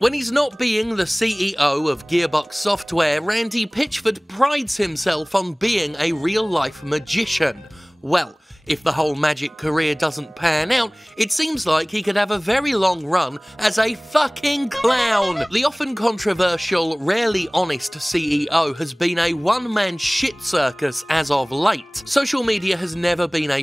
When he's not being the CEO of Gearbox Software, Randy Pitchford prides himself on being a real life magician. Well, if the whole magic career doesn't pan out, it seems like he could have a very long run as a fucking clown. The often controversial, rarely honest CEO has been a one-man shit circus as of late. Social media has never been a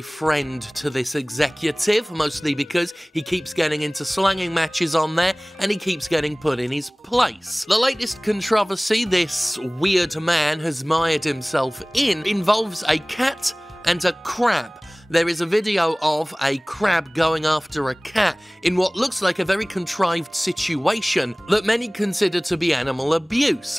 friend to this executive, mostly because he keeps getting into slanging matches on there and he keeps getting put in his place. The latest controversy this weird man has mired himself in involves a cat and a crab there is a video of a crab going after a cat in what looks like a very contrived situation that many consider to be animal abuse,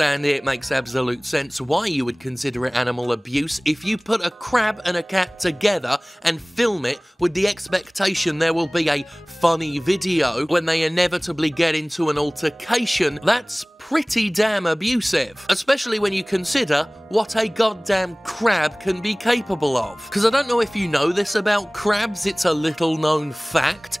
and it makes absolute sense why you would consider it animal abuse if you put a crab and a cat together and film it with the expectation there will be a funny video when they inevitably get into an altercation. That's pretty damn abusive, especially when you consider what a goddamn crab can be capable of. Because I don't know if you know this about crabs, it's a little known fact,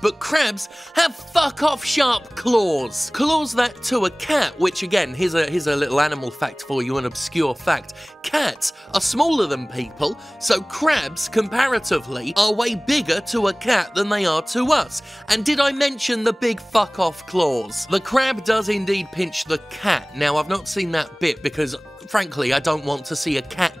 but crabs have fuck off sharp claws. Claws that to a cat, which again, here's a, here's a little animal fact for you, an obscure fact. Cats are smaller than people, so crabs, comparatively, are way bigger to a cat than they are to us. And did I mention the big fuck off claws? The crab does indeed pinch the cat. Now, I've not seen that bit because frankly, I don't want to see a cat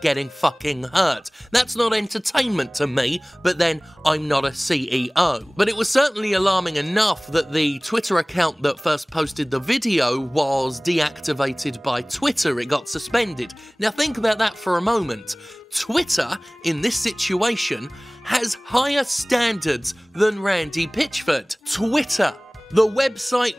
getting fucking hurt. That's not entertainment to me, but then I'm not a CEO. But it was certainly alarming enough that the Twitter account that first posted the video was deactivated by Twitter. It got suspended. Now think about that for a moment. Twitter, in this situation, has higher standards than Randy Pitchford. Twitter the website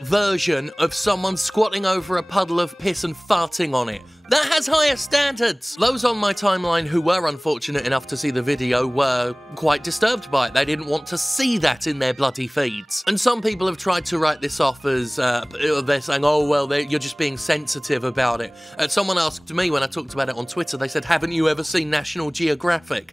version of someone squatting over a puddle of piss and farting on it. That has higher standards! Those on my timeline who were unfortunate enough to see the video were quite disturbed by it. They didn't want to see that in their bloody feeds. And some people have tried to write this off as uh, they're saying, oh, well, you're just being sensitive about it. Uh, someone asked me when I talked about it on Twitter, they said, haven't you ever seen National Geographic?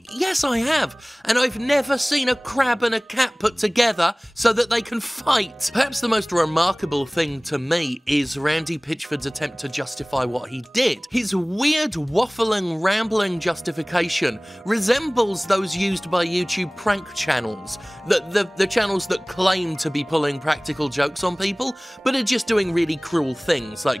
Yes, I have, and I've never seen a crab and a cat put together so that they can fight. Perhaps the most remarkable thing to me is Randy Pitchford's attempt to justify what he did. His weird, waffling, rambling justification resembles those used by YouTube prank channels. The, the, the channels that claim to be pulling practical jokes on people, but are just doing really cruel things, like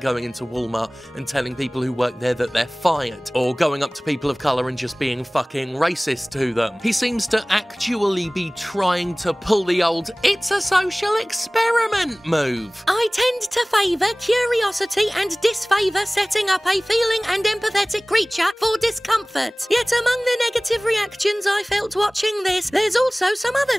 going into Walmart and telling people who work there that they're fired, or going up to people of colour and just being fucking racist racist to them. He seems to actually be trying to pull the old it's a social experiment move. I tend to favour curiosity and disfavour setting up a feeling and empathetic creature for discomfort. Yet among the negative reactions I felt watching this, there's also some other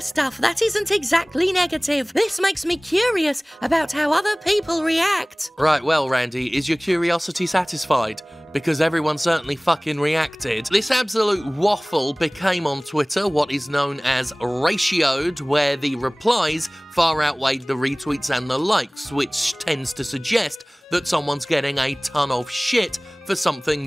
stuff that isn't exactly negative. This makes me curious about how other people react. Right, well, Randy, is your curiosity satisfied? Because everyone certainly fucking reacted. This absolute waffle became on Twitter what is known as ratioed, where the replies far outweighed the retweets and the likes, which tends to suggest that someone's getting a ton of shit for something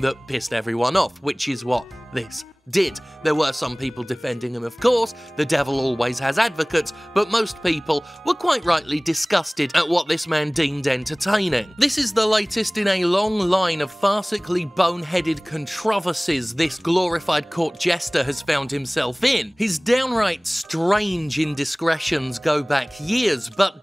that pissed everyone off, which is what this did. There were some people defending him, of course, the devil always has advocates, but most people were quite rightly disgusted at what this man deemed entertaining. This is the latest in a long line of farcically boneheaded controversies this glorified court jester has found himself in. His downright strange indiscretions go back years, but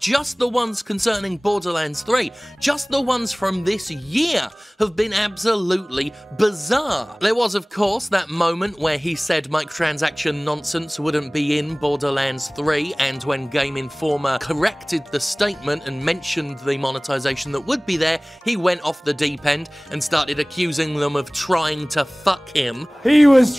just the ones concerning Borderlands 3, just the ones from this year, have been absolutely bizarre. There was, of course, that moment moment where he said microtransaction nonsense wouldn't be in Borderlands 3, and when Game Informer corrected the statement and mentioned the monetization that would be there, he went off the deep end and started accusing them of trying to fuck him. He was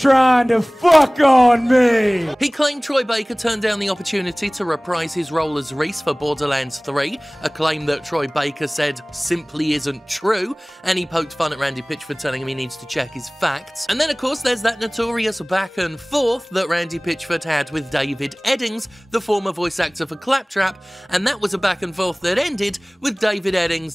trying to fuck on me! He claimed Troy Baker turned down the opportunity to reprise his role as Rhys for Borderlands 3, a claim that Troy Baker said simply isn't true, and he poked fun at Randy Pitchford telling him he needs to check his facts. And then, of course, there's that notorious furious back and forth that Randy Pitchford had with David Eddings, the former voice actor for Claptrap, and that was a back and forth that ended with David Eddings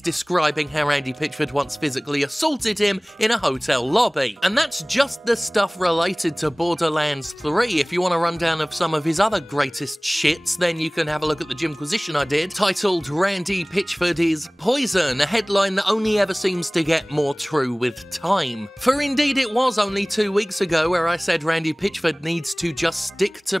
describing how Randy Pitchford once physically assaulted him in a hotel lobby. And that's just the stuff related to Borderlands 3. If you want a rundown of some of his other greatest shits, then you can have a look at the Jimquisition I did, titled Randy Pitchford is Poison, a headline that only ever seems to get more true with time. For indeed it was only two weeks ago where I said Randy Pitchford needs to just stick to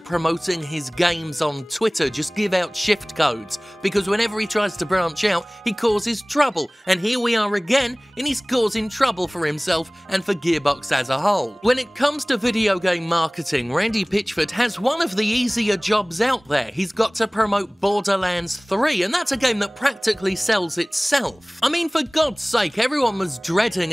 promoting his games on Twitter, just give out shift codes, because whenever he tries to branch out, he causes trouble, and here we are again, and he's causing trouble for himself and for Gearbox as a whole. When it comes to video game marketing, Randy Pitchford has one of the easier jobs out there. He's got to promote Borderlands 3, and that's a game that practically sells itself. I mean, for God's sake, everyone was dreading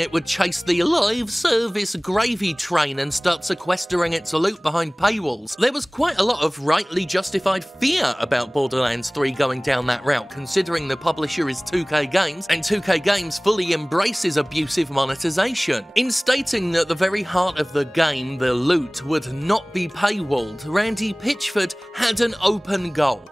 it would chase the live service gravy train and start sequestering its loot behind paywalls. There was quite a lot of rightly justified fear about Borderlands 3 going down that route, considering the publisher is 2K Games, and 2K Games fully embraces abusive monetization. In stating that the very heart of the game, the loot, would not be paywalled, Randy Pitchford had an open goal.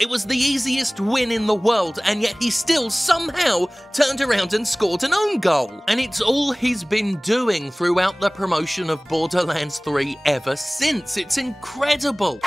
It was the easiest win in the world, and yet he still somehow turned around and scored an own goal. And it's all he's been doing throughout the promotion of Borderlands 3 ever since. It's incredible.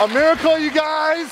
A miracle, you guys!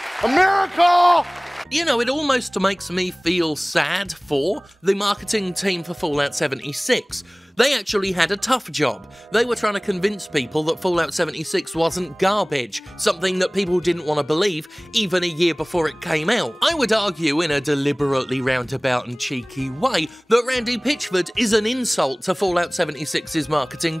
A miracle! You know, it almost makes me feel sad for the marketing team for Fallout 76 they actually had a tough job. They were trying to convince people that Fallout 76 wasn't garbage, something that people didn't want to believe even a year before it came out. I would argue in a deliberately roundabout and cheeky way that Randy Pitchford is an insult to Fallout 76's marketing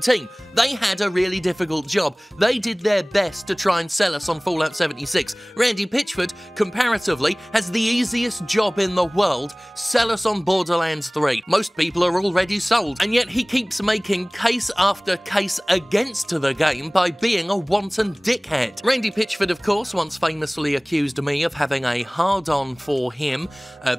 team. They had a really difficult job. They did their best to try and sell us on Fallout 76. Randy Pitchford, comparatively, has the easiest job in the world, sell us on Borderlands 3. Most people are already sold, and yet he keeps making case after case against the game by being a wanton dickhead. Randy Pitchford, of course, once famously accused me of having a hard-on for him, uh,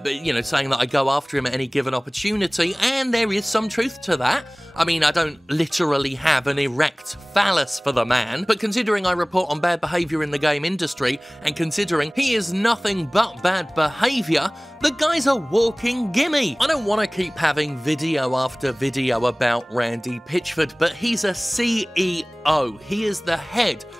you know, saying that I go after him at any given opportunity, and there is some truth to that. I mean, I don't literally have an erect phallus for the man, but considering I report on bad behaviour in the game industry, and considering he is nothing but bad behaviour, the guy's a walking gimme. I don't want to keep having video after video about Randy Pitchford, but he's a CEO. He is the head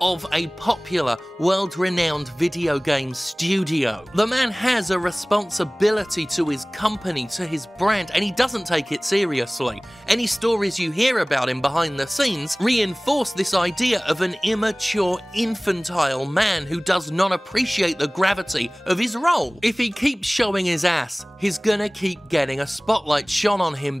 of a popular, world renowned video game studio. The man has a responsibility to his company, to his brand, and he doesn't take it seriously. Any stories you hear about him behind the scenes reinforce this idea of an immature, infantile man who does not appreciate the gravity of his role. If he keeps showing his ass, he's gonna keep getting a spotlight shone on him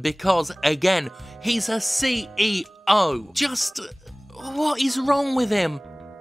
because, again, he's a CEO. Just what is wrong with him?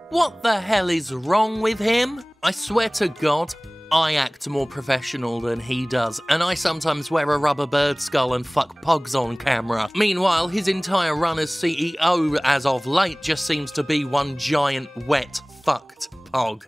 What the hell is wrong with him? I swear to God, I act more professional than he does, and I sometimes wear a rubber bird skull and fuck pogs on camera. Meanwhile, his entire run as CEO as of late just seems to be one giant wet fucked pog.